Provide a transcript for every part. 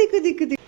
দেখো দেখো দেখো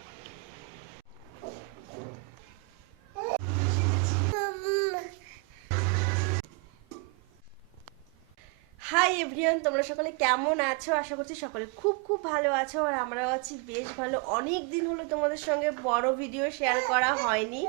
হাই এভরিওয়ান তোমরা সকলে কেমন আছো? আশা করছি সকলে খুব খুব ভালো আছো, আর আমরাও আছি বেশ ভালো। অনেক দিন হলো তোমাদের সঙ্গে বড় ভিডিও শেয়ার করা হয়নি।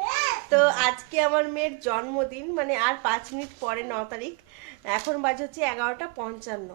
তো আজকে আমার মেয়ের জন্মদিন মানে আর পাঁচ মিনিট পরে ন তারিখ। এখন বাজে হচ্ছে এগারোটা পঞ্চান্ন।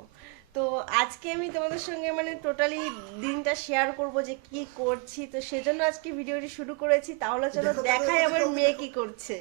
তো আজকে আমি তোমাদের সঙ্গে মানে টোটালি দিনটা শেয়ার করব যে কি করছি তো সেজন্য আজকে ভিডিওটি শুরু করেছি তাহলে চলো দেখাই আমার মেয়ে কি করছে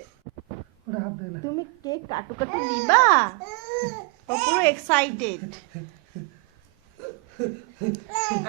তুমি কেক কাটু কাটু দিবা ও পুরো এক্সাইটেড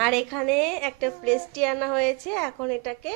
আর এখানে একটা প্লেসটি আনা হয়েছে এখন এটাকে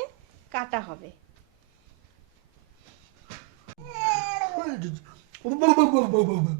কাটা হবে দিও না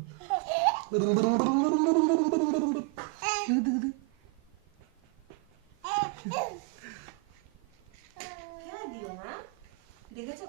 দেখেছ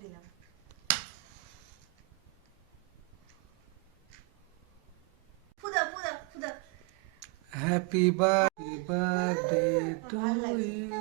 দিলাম ফুদা ফুদা ফুদা happy birthday birthday to you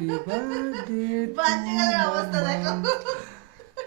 happy birthday বাচ্চাগুলোর অবস্থা দেখো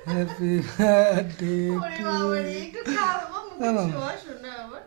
হ্যাপি বার্থডে টু একটু খাওয়াবো মুখে শোনা আমার।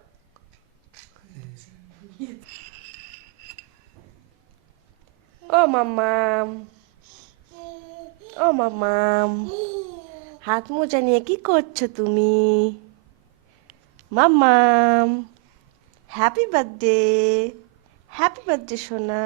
ও মাম্মাম ও মাম্মাম হাত মোজা নিয়ে কি করছ তুমি মাম্মাম হ্যাপি বার্থডে হ্যাপি বার্থডে সোনা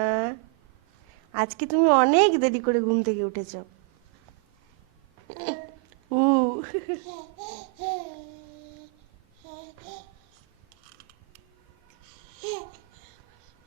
আজকে তুমি অনেক দেরি করে ঘুম থেকে উঠেছ। উ।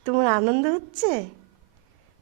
তোমার আনন্দ হচ্ছে?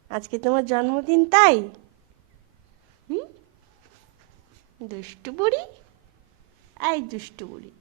আজকে তোমার জন্মদিন, তাই? দুষ্টু বুড়ি? আই দুষ্টু বুড়ি।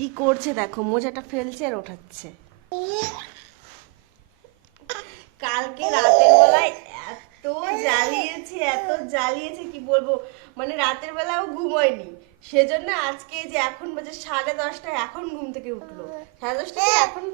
কি করছে দেখো, মোজাটা ফেলছে আর ওঠাচ্ছে। কালকে রাতের বেলায় এত জ্বালিয়েছে এত জ্বালিয়েছে, কি বলব? মানে রাতের বেলাও ঘুমোয়নি। সেজন্য আজকে যে এখন বাজে সাড়ে দশটা এখন ঘুম থেকে উঠল। সাড়ে দশটা এখন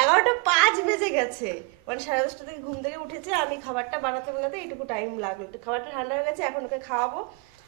এগারোটা পাঁচ বেজে গেছে। মানে সাড়ে দশটা থেকে ঘুম থেকে উঠেছে, আমি খাবারটা বানাতে বানাতে এইটুকু টাইম লাগল। খাবারটা ঠান্ডা হয়ে গেছে, এখন ওকে খাওয়াবো।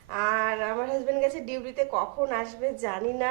আর আমার হাজবেন্ড গেছে ডিউটিতে কখন আসবে জানি না।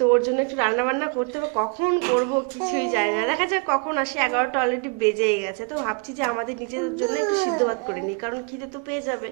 তো ওর জন্য একটু রান্না বান্না করতে হবে, কখন করব কিছুই জানি না। দেখা যাক কখন আসে, এগারোটা অলরেডি বেজেই গেছে। তো ভাবছি যে আমাদের নিজেদের জন্য একটু সিদ্ধ ভাত করে নিই, কারণ খিদে তো পেয়ে যাবে।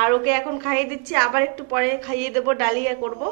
আর ওকে এখন খাইয়ে দিচ্ছি, আবার একটু পরে খাইয়ে দেবো, ডালিয়া করব।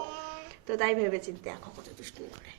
তো তাই ভেবে চিন্তে দেখো কত দুষ্টুমি করে।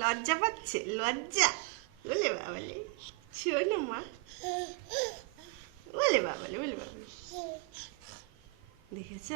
লজ্জা পাচ্ছে, লজ্জা। বলে বাবালে শোনো মা বলে বাবালে বলে বাবালে দেখেছ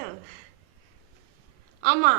আমা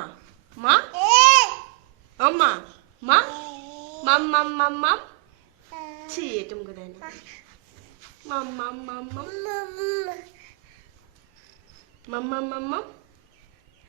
মা আমা মা মাম মাম মাম মাম ছি মুখে দেয় না মাম মাম মাম মাম মাম মাম মাম মাম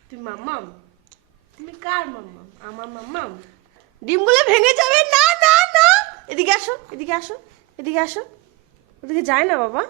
তুমি মাম্মাম তুমি কার মাম্মাম আমার মাম্মাম ডিমগুলো ভেঙে যাবে না এদিকে আসো এদিকে আসো এদিকে আসো। ওদিকে যায় না বাবা।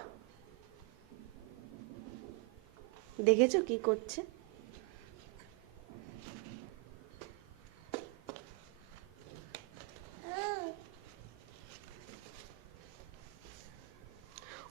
দেখেছ কি করছে?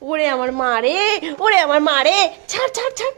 ওরে আমার মা রে, ওরে আমার মা রে। ছাড় ছাড় ছাড়।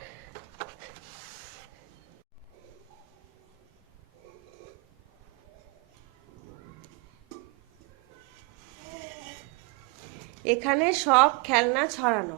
এখানে সব খেলনা ছড়ানো।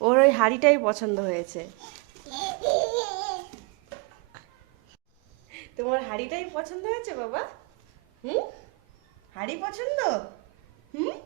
ওর ওই হাড়িটাই পছন্দ হয়েছে। তোমার হাড়িটাই পছন্দ হয়েছে বাবা? হুম? হাড়ি পছন্দ? হুম?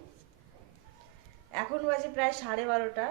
এখন বাজে প্রায় সাড়ে বারোটা।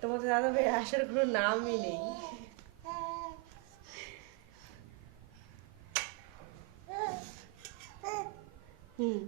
তোমাদের দাদা ভাই আসার কোনো নামই নেই। হুম।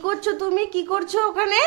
করছ তুমি? কি করছ ওখানে?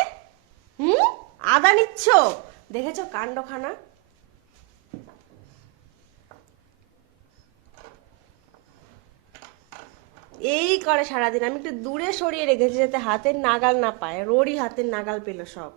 হুম? আদা নিচ্ছ? দেখেছ কাণ্ডখানা? এই করে সারাদিন। আমি একটু দূরে সরিয়ে রেখেছি যাতে হাতের নাগাল না পায়। রোরই হাতের নাগাল পেল সব।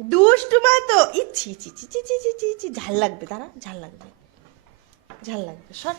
দুষ্টু মা তো! ইচ্ছি চি চি চি চি ঝাল লাগবে তারা ঝাল লাগবে। ঝাল লাগবে। সর।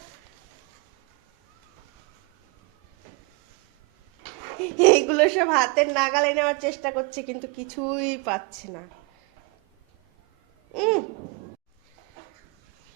এইগুলো সব হাতের নাগালে নেওয়ার চেষ্টা করছে, কিন্তু কিছুই পাচ্ছে না।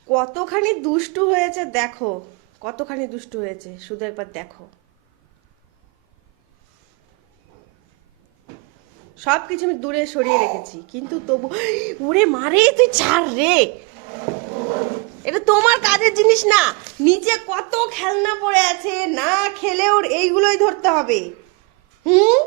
কতখানি দুষ্টু হয়েছে দেখো, কতখানি দুষ্টু হয়েছে, শুধু একবার দেখো। সব কিছু আমি দূরে সরিয়ে রেখেছি, কিন্তু তবু, ওরে মারে, তুই ছাড় রে। এটা তোমার কাজের জিনিস না, নিচে কত খেলনা পড়ে আছে, না খেলে ওর এইগুলোই ধরতে হবে। হুম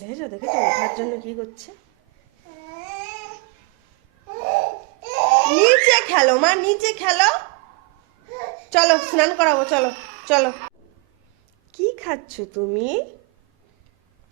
দেখেছ দেখেছ, ওঠার জন্য কি করছে? নিচে খেলো, মা, নিচে খেলো। চলো, স্নান করাবো, চলো চলো। কি খাচ্ছ তুমি?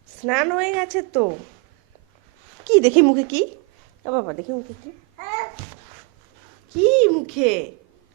স্নান হয়ে গেছে তো। কি, দেখি মুখে কি? বাবা, দেখি মুখে কি। কি মুখে?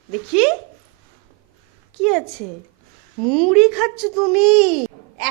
দেখি। কি আছে? মুড়ি খাচ্ছ তুমি?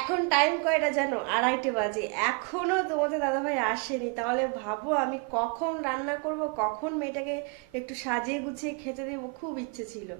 এখন টাইম কয়টা জানো? আড়াইটে বাজে। এখনও তোমাদের দাদাভাই আসেনি। তাহলে ভাবো আমি কখন রান্না করব কখন মেয়েটাকে একটু সাজিয়ে গুছিয়ে খেতে দেবো খুব ইচ্ছে ছিল।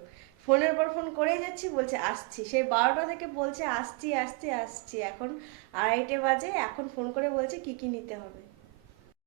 ফোনের পর ফোন করেই যাচ্ছি বলছে আসছি। সেই বারোটা থেকে বলছে আসছি আসছি আসছি। এখন আড়াইটে বাজে এখন ফোন করে বলছে কি কি নিতে হবে।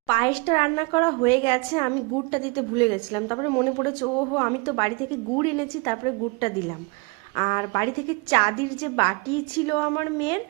পায়েসটা রান্না করা হয়ে গেছে আমি গুড়টা দিতে ভুলে গেছিলাম। তারপরে মনে পড়েছে ওহো আমি তো বাড়ি থেকে গুড় এনেছি তারপরে গুড়টা দিলাম। আর বাড়ি থেকে চাঁদির যে বাটি ছিল আমার মেয়ের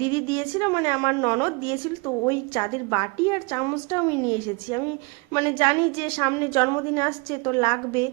দিদি দিয়েছিল মানে আমার ননদ দিয়েছিল, তো ওই চাঁদের বাটি আর চামচটা আমি নিয়ে এসেছি। আমি মানে জানি যে সামনে জন্মদিন আসছে, তো লাগবে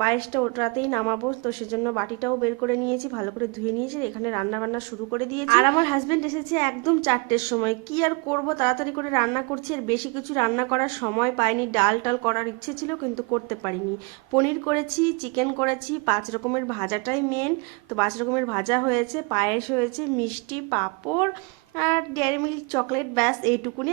পায়েসটা ওটাতেই নামাবো, তো সেজন্য বাটিটাও বের করে নিয়েছি, ভালো করে ধুয়ে নিয়েছি এখানে রান্না বান্না শুরু করে দিয়েছি। আর আমার হাজবেন্ড এসেছে একদম চারটের সময়। কি আর করব, তাড়াতাড়ি করে রান্না করছি, আর বেশি কিছু রান্না করার সময় পাইনি, ডাল টাল করার ইচ্ছে ছিল, কিন্তু করতে পারিনি। পনির করেছি, চিকেন করেছি, পাঁচ রকমের ভাজাটাই মেন তো পাঁচ রকমের ভাজা হয়েছে পায়েস হয়েছে মিষ্টি পাঁপড় আর ডেয়ারি মিল্ক চকলেট ব্যাস এইটুকুনি।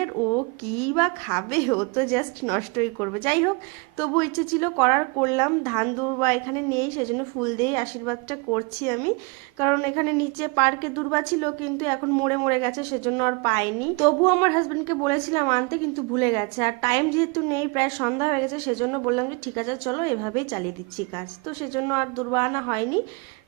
আর ও কী বা খাবে? ও তো জাস্ট নষ্টই করবে। যাই হোক, তবু ইচ্ছে ছিল করার, করলাম। ধান দুর্বা এখানে নেই, সেজন্য ফুল দিয়েই আশীর্বাদটা করছি আমি। কারণ এখানে নিচে পার্কে দুর্বা ছিল, কিন্তু এখন মরে মরে গেছে, সেজন্য আর পাইনি। তবু আমার হাজব্যান্ডকে বলেছিলাম আনতে, কিন্তু ভুলে গেছে। আর টাইম যেহেতু নেই, প্রায় সন্ধ্যা হয়ে গেছে, সেজন্য বললাম যে, ঠিক আছে, চলো, এভাবেই চালিয়ে দিচ্ছি কাজ। তো সেজন্য আর দুর্বা আনা হয়নি।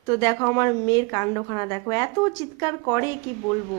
তো দেখো আমার মেয়ের কাণ্ডখানা, দেখো, এত চিৎকার করে, কি বলব?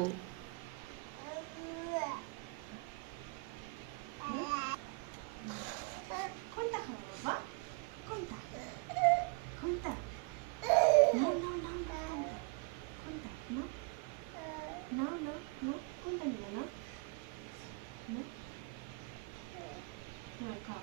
হ্যাঁ খাও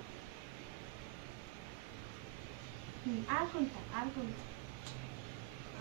হুম আর কোনটা আর কোনটা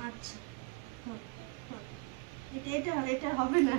আচ্ছা এটা এটা এটা হবে না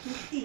মিষ্টি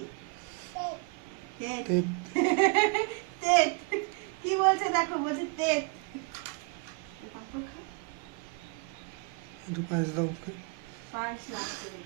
তেত কি বলছে দেখো বলছে তেত পায়েস দাও পায়েস লাগবে রে।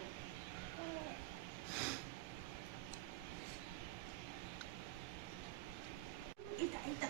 এটা এটা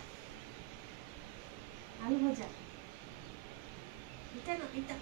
আলু ভাজা এটা না এটা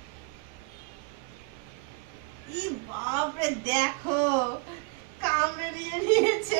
ই বাপরে দেখো কামড়ে নিয়ে নিয়েছে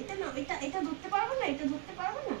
এটা না এটা এটা ধরতে পারব না এটা ধরতে পারব না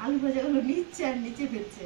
আলু ভাজাগুলো নিচ্ছে আর নিচে ফেলছে।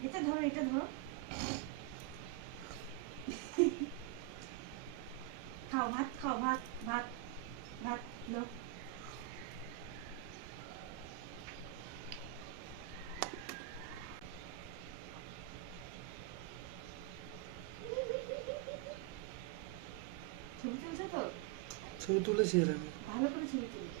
ছবি তুলেছি এর আমি। ভালো করে ছবি তুলেছি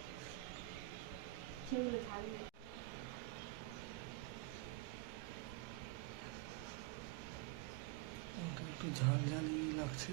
সেগুলো ঝাড়লে একটু ঝাল ঝালই লাগছে।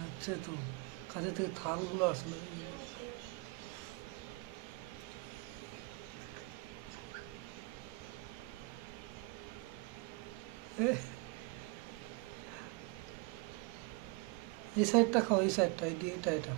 আচ্ছা তো। কাছে থেকে থালগুলো আসলে। এই সাইডটা খাও, এই সাইডটা, এই এটা এটা।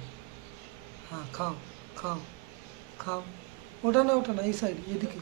হ্যাঁ খাও খাও খাও। ওটা না ওটা না, এই সাইড, এদিকে।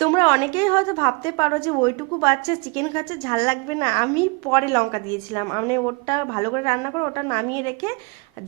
তোমরা অনেকেই হয়তো ভাবতে পারো যে ওইটুকু বাচ্চা চিকেন খাচ্ছে, ঝাল লাগবে না। আমি পরে লঙ্কা দিয়েছিলাম। আমি ওটা ভালো করে রান্না করে ওটা নামিয়ে রেখে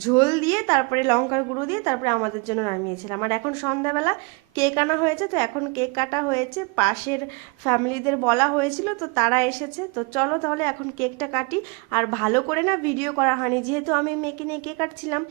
ঝোল দিয়ে, তারপরে লঙ্কার গুঁড়ো দিয়ে, তারপরে আমাদের জন্য নামিয়েছিলাম। আর এখন সন্ধ্যাবেলা কেক আনা হয়েছে, তো এখন কেক কাটা হয়েছে। পাশের ফ্যামিলিদের বলা হয়েছিল, তো তারা এসেছে। তো চলো তাহলে এখন কেকটা কাটি। আর ভালো করে না ভিডিও করা হয়নি, যেহেতু আমি মেয়েকে নিয়ে কেক কাটছিলাম।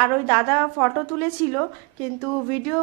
আর ওই দাদা ফটো তুলেছিল, কিন্তু ভিডিও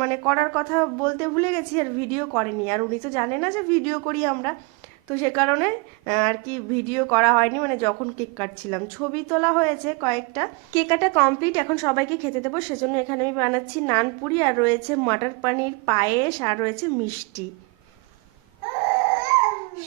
মানে করার কথা বলতে ভুলে গেছি, আর ভিডিও করেনি। আর উনি তো জানে না যে ভিডিও করি আমরা। তো সে কারণে আর কি ভিডিও করা হয়নি মানে যখন কেক কাটছিলাম। ছবি তোলা হয়েছে কয়েকটা। কেক কাটা কমপ্লিট এখন সবাইকে খেতে দেবো, সেজন্য এখানে আমি বানাচ্ছি নানপুরি আর রয়েছে মটর পনির পায়েস, আর রয়েছে মিষ্টি।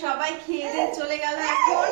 সবাই খেয়ে দিয়ে চলে গেল এখন,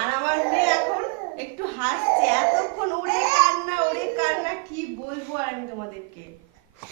আর আমার মেয়ে এখন একটু হাসছে, এতক্ষণ ওরে কান্না ওরে কান্না, কি বলব আর আমি তোমাদেরকে?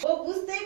ও বুঝতেই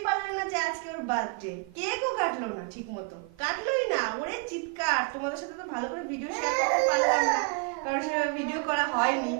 যে আজকে ওর বার্থডে কেকও কাটলো না ঠিক মতো কাটলোই না ওরে চিৎকার। তোমাদের সাথে তো ভালো করে ভিডিও শেয়ার করতে পারলাম না। কারণ সেভাবে ভিডিও করা হয়নি।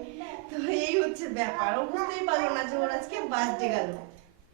তো এই হচ্ছে ব্যাপার। ও বুঝতেই পারল না যে ওর আজকে বার্থডে গেল।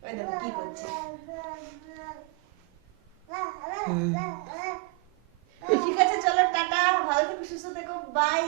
ওই দেখো কি করছে। ঠিক আছে চলো টাটা। ভালো থেকো সুস্থ থেকো। বাই